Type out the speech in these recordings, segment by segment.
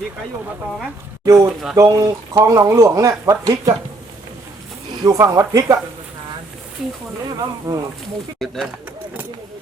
มีใครอยู่มาต่อไหมอยู่ตรงคลองหนองหลวงเนี่ยวัดพริกอะอยู่ฝั่งวัดพริกอะอืม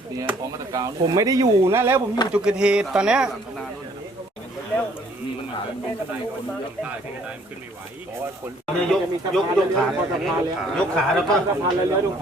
เนี่ยของมาตะกาวผมไม่ได้อยู่นะแล้วผมอยู่จุดเกิดเหตุตอนเนี้ย หลังนานู่นมีปัญหาลงใต้คนยังใต้ขึ้นได้มันขึ้นไม่ไหว เนี่ยยกยกยกขายกขาแล้วก็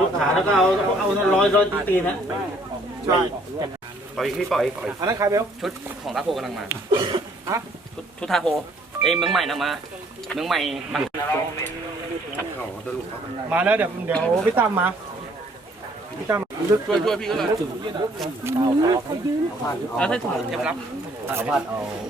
ยกขาแล้วก็เอาเอาร้อยร้อยตีนนะใช่ ปล่อยให้ปล่อยปล่อยอันนั้นใครเบลชุดของทาโพกำลังมาฮะชุดชุดทาโพเอ้ยเมืองใหม่นำมาเมืองใหม่มามาแล้วเดี๋ยวเดี๋ยวพี่ตั้มมาพี่ตั้มลึกช่วยช่วยพี่ก็เลยแล้วถ้าถุงเตรียมรับ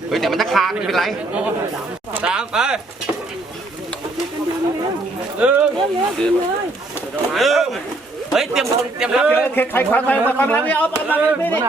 เฮ้ยแต่มันตะคาไม่เป็นไรสามไปหนึ่งหนึ่ง เฮ้ยเตรียมเตรียมรับเลยใครใครใครมาความรักเนี่เอาเอามาเลยไม่ได้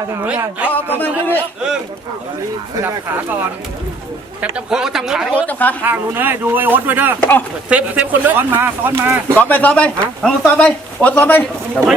เอาเอามาเลยไม่ได้จับขาก่อนจับจับขาจับขาโอ๊ตจับขาทางนู้นเลยดูไอ้โอ๊ตด้วยเด้ออ๋อเซฟเซฟคนด้วยซ้อนมาซ้อนมาซ้อมไปซ้อมไปเอาซ้อมไปโอดซ้อมไปปล่อ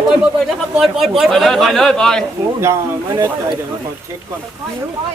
ยปล่อยปล่อยปล่อยนะครับปล่อยปล่อยปล่อยปล่อยเลยปล่อยเลยปล่อยอย่าไม่แน่ใจเดี๋ยวขอเช็คก่อน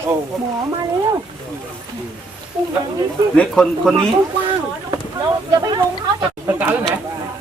โอ้เล็ กคนคนนี้อย่าไปลงเขาจะตะกาวที่ไหน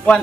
วัน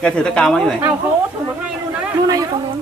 แกถือตะกาวมาอยู่ไหนเอาเขาถือมาให้ดูนะนู่นนะอยู่ตรงนู้น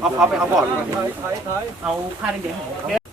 เอาเอาไปเอาบอร์ดเอาผ้าแดงๆ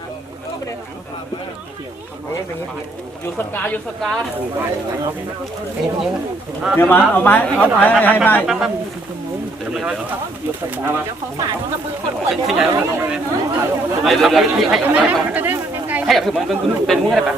อยู่สกาอยู่สกาเดี๋ยวมาเอาไม้เอาไม้ให้ไม้ขยายมันไปทำให้ให้ให้แบบมันเป็นเป็นมือได้ปะ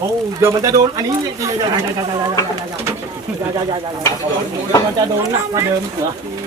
โอ้เดี๋ยวมันจะโดนอันนี้อย่าอย่าอย่าอย่าอย่าอย่าอย่าอย่าอย่าอย่าอย่าอย่าอย่าอย่าเดี๋ยวมันจะโดนหนักกว่าเดิม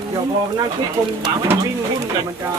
เดี๋ยวพอนั่งทุกคนวิ่งวุ่นเดี๋ยวมันจะ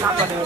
หนักกว่าเดิม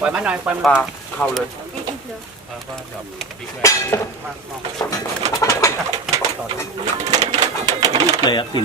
ปล่อยมันหน่อยปล่อยมันปลาเข้าเลยเลยอะปิ่น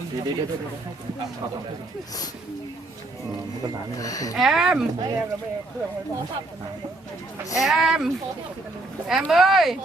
Ừ. em! Em em ơi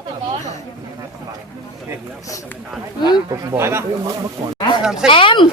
em!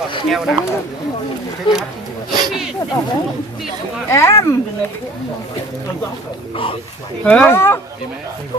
Em!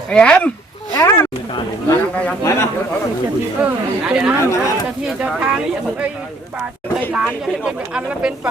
Em! เจ้าที่เจ้าทางไอ้บาทไอ้หลานจะให้เป็นอันละเป็นไป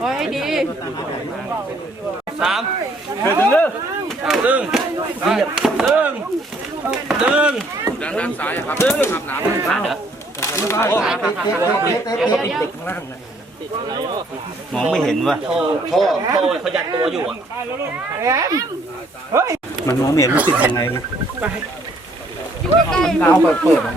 ขอให้ดีสามเดินดึงดึงดึงดึงด้านซ้ายครับดึงน้ำน้ำเหรอเดี๋ยวเดี๋ยวเดี๋ยวเดี๋ยว อมองไม่เห็นว่ะโทโทโทเขายัดตัวอยู่อะมันมองไม่เห็นรู้สึกยังไง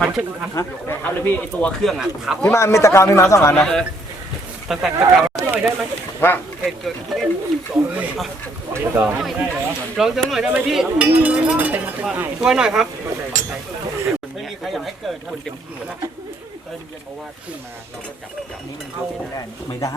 มันชึกครับเอาเลยพี่ไอตัวเครื่องอะทับพี่มามีตะกาวมีมาสองอันนะตั้งแต่ตะกาวลองจังหน่อยได้ไหมพี่ช่วยหน่อยครับไม่มีใครอยากให้เกิดคนเต็มที่ นะไม่ได้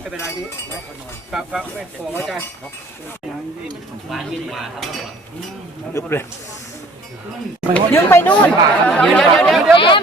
ไม่เป็นไรพี่ครับครับไม่ผมเข้าใจมายื่นมาครับยุบเลยดึงไปนู่นเดี๋ยวเดี๋ยวเดี๋ยวเดี๋ยว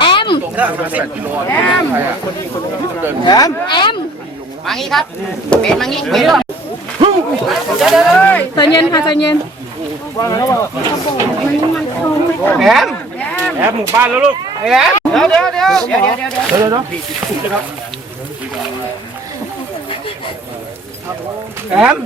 แอมแอมแอมแอมมางี้ครับเป็นมางี้เป็นเดี๋ยวเดี๋ยวเลยใจเย็นค่ะใจเย็น แหมแหมหมู่บ้านแล้วลูกแหมเดี๋ยวเดี๋ยวเดี๋ยวเดี๋ยวเดี๋ยวเดี๋ยวเดี๋หม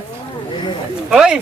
เฮ้ย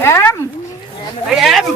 แหมไอแหม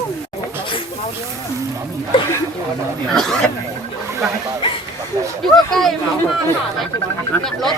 อยู่ใกล้ๆมันรถ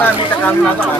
มันมีตะการมาต่อ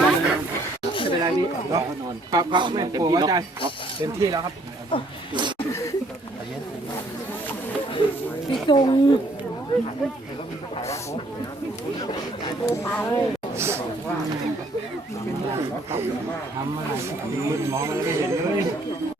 เป็นไรพี่ครับครับไม่กลัวใจเต็มที่แล้วครับพี่จง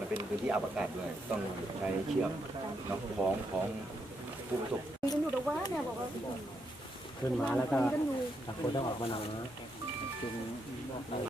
เป็นพื้นที่อับอากาศด้วย ต้องใช้เชือกนาะของของผู้ประสบขึ้นมาแล้วก็ต่างคนต้องออกมาหน่อยนะ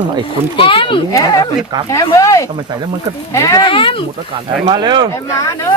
วไอ้คนเจ็บแอมแอมเอ้ยทำไมใส่แล้วมันก็แอมหมดอากาศมาเร็วแอมมาเนอะ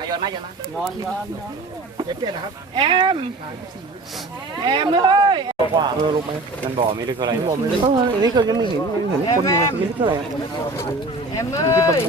มาโยนมาโยนมาแอมแอมเอ้ยมันบ่อไม่ลึกอะไรอันนี้ก็ยังไม่เห็นยังเห็นคนอยู่ยังไม่เท่าไหร่แอมเอ้ย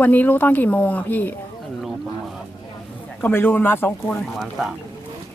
วันนี้รู้ตอนกี่โมงอะพี่รู้ประมาณก็ไม่รู้มันมาสองคนประมาณสาม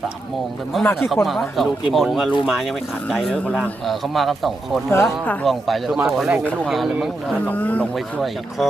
สามโมงแต่มันมากี่คนวะรู้กี่โมงอะรู้มายังไม่ขาดใจเลยคนล่าง เออเขามากันสองคนเหรอ ล่วงไปแล้วก็โตลูกเข้ามาเลยมั้งแล้วลงไปช่วยข้อ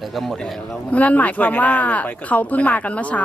แต่ก็หมดแล้ว นั่นหมายความว่าเขาเพิ่งมากันเมื่อเช้า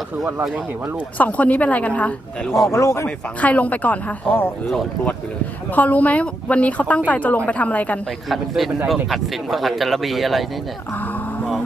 ก็คือว่าเรายังเห็นว่าลูกสองคนนี้เป็นอะไรกันคะแต่ลูกพ่อกับลูกไม่ฟังใครลงไปก่อนคะพ่อหลดรวดไปเลย พอรู้ไหมวันนี้เขาตั้งใจจะลงไปทำอะไรกัน ไปขัดสินก็ขัดสินก็ขัดจระบีอะไรนี่เนี่ย อ๋อ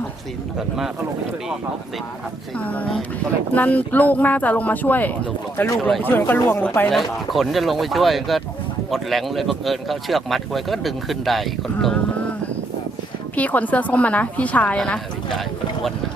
ขัดสินส่วนมากก็ลงจระบีขัดสินขัดสินนั่นลูกน่าจะลงมาช่วย ลงลงแต่ลูกลงไปช่วยมันก็ล่วงลงไปแล้นะวขนจะลงไปช่วยก็หมดแรงเลยบังเอิญเขาเชือกมัดไว้ก็ดึงขึ้นได้คนโตพี่คนเสื้อส้มอะนะพี่ชายอะนะได้คนอ้วนนะ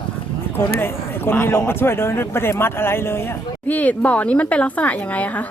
คนไอ้ไอ้คนนี้ลงไปช่วยโดยไม่ได้มัดอะไรเลยอะพี่บ่อนี้มันเป็นลักษณะยังไงอะคะ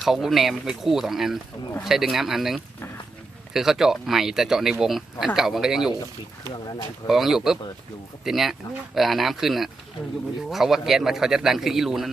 เขาแนมไปคู่สองอัน ใช้ดึงน้ำอันนึง คือเขาเจาะใหม่แต่เจาะในวง อันเก่ามันก็ยังอยู่พอยังอยู่ปุ๊บทีเนี้ยเวลาน้ำขึ้นอะเขาว่าแก๊สมันเขาจะดันขึ้นอีรูนั้น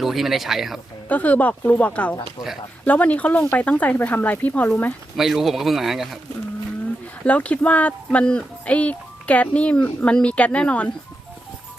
รูที่ไม่ได้ใช้ครับ ก็คือบอกรูบอกเก่าใช่แล้ววันนี้เขาลงไปตั้งใจไปทำอะไรพี่พอรู้ไหมไม่รู้ผมก็เพิ่งมาเหมือนกันครับ อืมแล้วคิดว่ามันไอ้แก๊สนี่มันมีแก๊สแน่นอน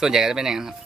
ส่วนใหญ่ก็จะเป็นอย่างนั้นครับ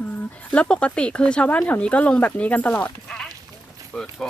อืมแล้วปกติคือชาวบ้านแถวนี้ก็ลงแบบนี้กันตลอด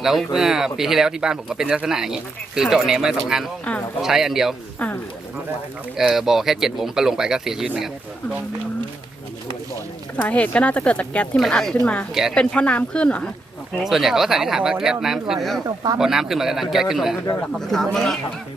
แล้วเมื่อปีที่แล้วที่บ้านผมก็เป็นลักษณะอย่างนี้ คือเจาะแนมไว้สองอันอ่าใช้อันเดียว อ่าเอ่อบ่อแค่เจ็ดวงก็ลงไปก็เสียชีวิตเหมือนกัน สาเหตุก็น่าจะเกิดจากแก๊สที่มันอัดขึ้นมา แก๊ส เป็นเพราะน้ำขึ้นเหรอคะส่วนใหญ่เขาก็สันนิษฐานว่าแก๊สน้ำขึ้นพอน้ำขึ้นมาก็ดันแก๊สขึ้นมา